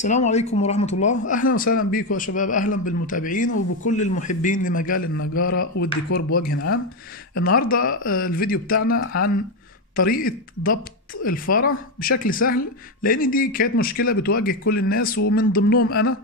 السلام عليكم ورحمة الله. أهلا وسهلا بيكم يا شباب. أهلا بالمتابعين وبكل المحبين لمجال النجارة والديكور بوجه عام. النهاردة آه، الفيديو بتاعنا عن طريقة ضبط الفارة بشكل سهل لأن دي كانت مشكلة بتواجه كل الناس ومن ضمنهم أنا.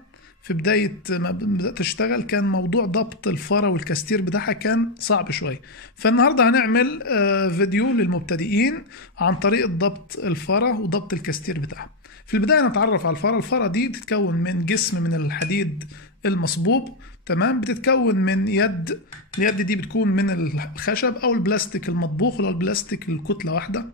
في بداية ما بدأت أشتغل كان موضوع ضبط الفارة والكاستير بتاعها كان صعب شوية. فالنهاردة هنعمل آه، فيديو للمبتدئين عن طريقة ضبط الفارة وضبط الكاستير بتاعها. في البداية نتعرف على الفارة الفارة دي بتتكون من جسم من الحديد المصبوب تمام؟ بتتكون من يد اليد دي بتكون من الخشب أو البلاستيك المطبوخ اللي هو البلاستيك الكتلة واحدة.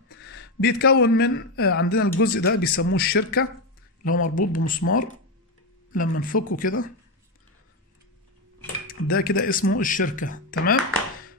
بيتكون من آه، عندنا الجزء ده بيسموه الشركة اللي هو مربوط بمسمار. لما نفكه كده ده كده اسمه الشركة. تمام؟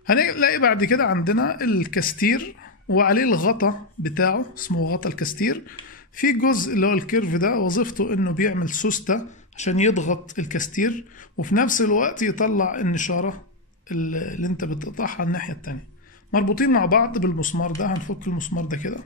هنلاقي بعد كده عندنا الكاستير وعليه الغطا بتاعه اسمه غطا الكاستير. في جزء اللي هو ال curve ده وظيفته إنه بيعمل سوستة عشان يضغط الكاستير وفي نفس الوقت يطلع النشارة اللي انت بتقطعها الناحية التانية. مربوطين مع بعض بالمسمار ده هنفك المسمار ده كده.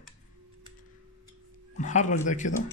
ونحرك ده كده.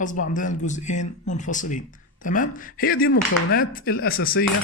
أصبح عندنا الجزئين منفصلين. تمام؟ هي دي المكونات الأساسية.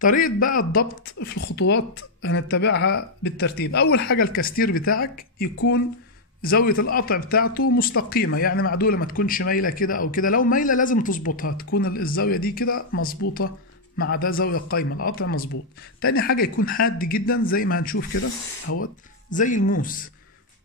طريقة بقى الضبط في الخطوات هنتبعها بالترتيب. أول حاجة الكاستير بتاعك يكون زاوية القطع بتاعته مستقيمة يعني معدولة ما تكونش مايلة كده أو كده. لو مايلة لازم تظبطها تكون الزاوية دي كده مظبوطة مع ده زاوية قايمة القطع مظبوط. تاني حاجة يكون حاد جدا زي ما هنشوف كده أهوت زي الموس.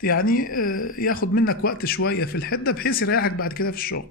يعني آه، ياخد منك وقت شوية في الحدة بحيث يريحك بعد كده في الشغل.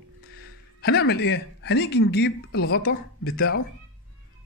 هنعمل إيه؟ هنيجي نجيب الغطا بتاعه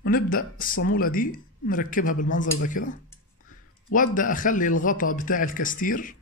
ونبدأ الصامولة دي نركبها بالمنظر ده كده. وأبدأ أخلي الغطا بتاع الكاستير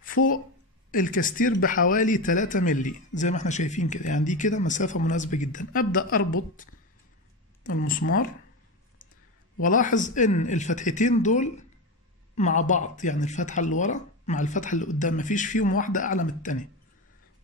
فوق الكاستير بحوالي 3 ملي زي ما إحنا شايفين كده. يعني دي كده مسافة مناسبة جدا. أبدأ أربط المسمار وألاحظ إن الفتحتين دول مع بعض يعني الفتحة اللي ورا مع الفتحة اللي قدام. مفيش فيهم واحدة أعلى من التانية.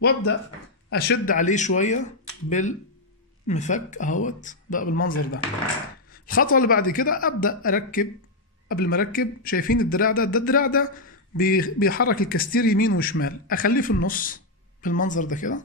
وابدأ أشد عليه شوية بالمفك أهوت. بقى بالمنظر ده. الخطوة اللي بعد كده أبدأ أركب قبل ما أركب شايفين الدراع ده؟ ده الدراع ده بي- بيحرك الكاستير يمين وشمال. أخليه في النص بالمنظر ده كده.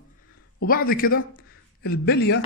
وبعد كده البلية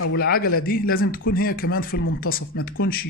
أو العجلة دي لازم تكون هي كمان في المنتصف ما تكونش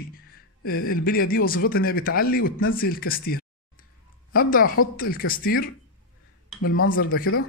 آه، البلية دي وظيفتها إن هي بتعلي وتنزل الكاستير. أبدأ أحط الكاستير بالمنظر ده كده.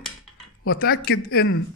واتاكد إن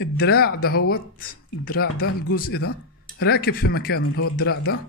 الدراع دهوت الدراع ده الجزء ده راكب في مكانه اللي هو الدراع ده.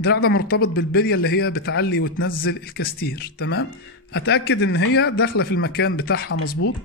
الدراع ده مرتبط بالبلية اللي هي بتعلي وتنزل الكاستير تمام؟ أتأكد إن هي داخلة في المكان بتاعها مظبوط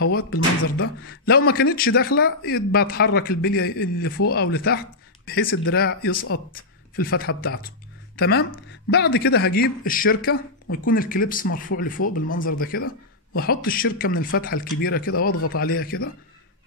اهوت بالمنظر ده. لو ما كانتش داخلة يبقى اتحرك البلية اللي فوق أو لتحت بحيث الدراع يسقط في الفتحة بتاعته تمام؟ بعد كده هجيب الشركة ويكون ال clips مرفوع لفوق بالمنظر ده كده. واحط الشركة من الفتحة الكبيرة كده واضغط عليها كده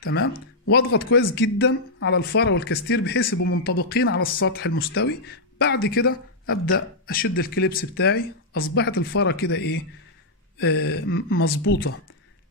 تمام؟ واضغط كويس جدا على الفاره والكاستير بحيث يبقوا منطبقين على السطح المستوي. بعد كده أبدأ أشد ال clips بتاعي. أصبحت الفارة كده إيه؟ آه، مظبوطة.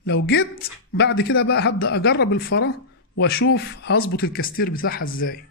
لو جيت بعد كده بقى هبدأ أجرب الفارة وأشوف هظبط الكاستير بتاعها إزاي.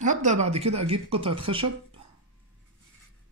هبدأ بعد كده أجيب قطعة خشب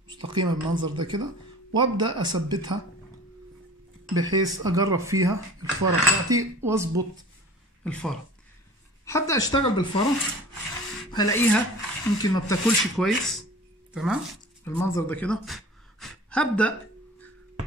مستقيمة بالمنظر ده كده وأبدأ أثبتها بحيث أجرب فيها الفاره بتاعتي وأظبط الفاره هبدا اشتغل بالفاره هلاقيها يمكن ما بتاكلش كويس. تمام؟ بالمنظر ده كده. هبدأ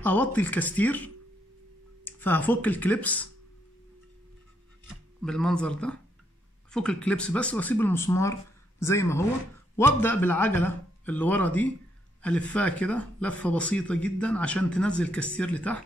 أوطي الكاستير. فهفك ال clips بالمنظر ده. فك ال clips بس وأسيب المسمار زي ما هو. وأبدأ بالعجلة اللي ورا دي. ألفها كده لفة بسيطة جدا عشان تنزل الكاستير لتحت.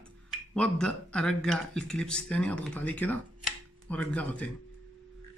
وابدأ أرجع ال clips تاني أضغط عليه كده وأرجعه تاني.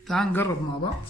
تعال نجرب مع بعض.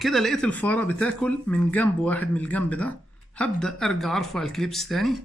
كده لقيت الفارة بتاكل من جنب واحد من الجنب ده. هبدأ أرجع أرفع الكليبس تاني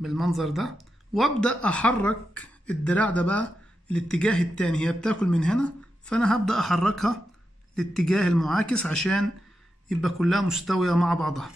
بالمنظر ده وأبدأ أحرك الدراع ده بقى الاتجاه التاني. هي بتاكل من هنا فأنا هبدأ أحركها الاتجاه المعاكس عشان يبقى كلها مستوية مع بعضها.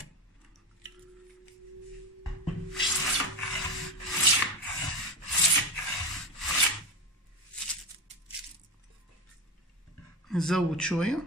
نزود شوية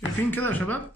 شايفين كده يا شباب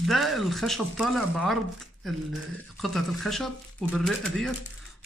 ده الخشب طالع بعرض قطعة الخشب وبالرقة ديت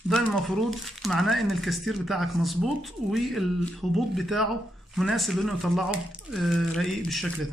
ده المفروض معناه إن الكاستير بتاعك مظبوط والهبوط بتاعه مناسب إنه يطلعه آه، رقيق بالشكل ده.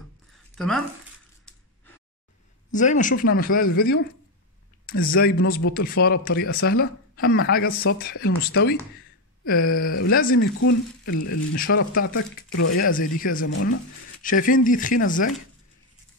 تمام؟ زي ما شفنا من خلال الفيديو إزاي بنظبط الفأرة بطريقة سهلة. أهم حاجة السطح المستوي آه، لازم يكون ال- النشارة بتاعتك رقيقة زي دي كده زي ما قلنا. شايفين دي تخينة إزاي؟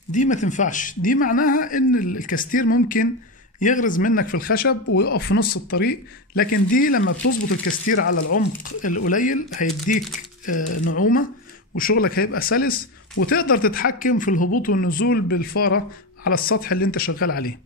دي ما تنفعش. دي معناها إن ال- الكاستير ممكن يغرز منك في الخشب ويقف في نص الطريق لكن دي لما بتظبط الكاستير على العمق القليل هيديك آه، نعومة وشغلك هيبقى سلس وتقدر تتحكم في الهبوط والنزول بالفارة على السطح اللي انت شغال عليه.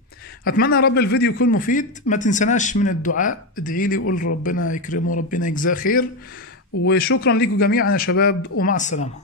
أتمنى يا رب الفيديو يكون مفيد ما تنسناش من الدعاء ادعي لي وقول ربنا يكرمه وربنا يجزاه خير. وشكرا لكم جميعا يا شباب ومع السلامة.